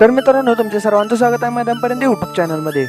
तर मित्रांनो तुमच्या सर्वांचं स्वागत आहे मैदानपर्यंत यूट्यूब चॅनलमध्ये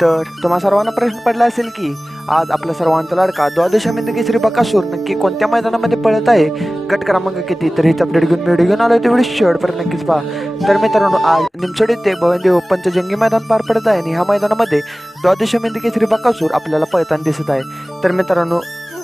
तर तुम्हा सर्वांना प्रश्न पडला असेल की आज आपला सर्वांचा लाडका द्वादशामध्ये केसरी बकासूर नक्की कोणत्या मैदानामध्ये पळत आहे? गट क्रमांक किती? तर हेच अपडेट घेऊन व्हिडिओ घेऊन आलो तेवढी शेवटपर्यंत नक्कीच पहा. तर मित्रांनो आज निमसोड येथे भवनदेव पंचजंगी जंगी मैदान पार पडत आहे आणि ह्या मैदानामध्ये द्वादशामध्ये केसरी बकासूर आपल्याला पळताना दिसत आहे. तर मित्रांनो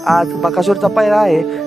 आज बकासूरचा पहिला आहे.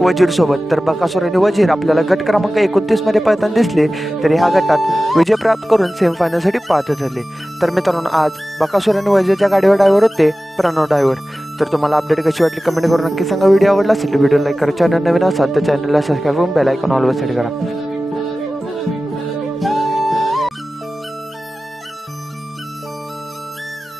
वजीर सोबत तर बकासूर आणि वजीर आपल्याला गट क्रमांक एकोणतीसमध्ये पळताना दिसले तरी ह्या गटात विजय प्राप्त करून सेमीफायनलसाठी पात्र ठरले. तर मित्रांनो आज बकासूर आणि वजीरच्या गाडीवर ड्रायव्हर होते प्रणव ड्रायव्हर तर तुम्हाला अपडेट कशी वाटली कमेंट करून नक्की सांगा. व्हिडिओ आवडला असेल व्हिडिओ लाईक करा. चॅनल नवीन असाल तर चॅनलला सबस्क्राईब करून बेल आयकॉन ऑलवर सेट करा.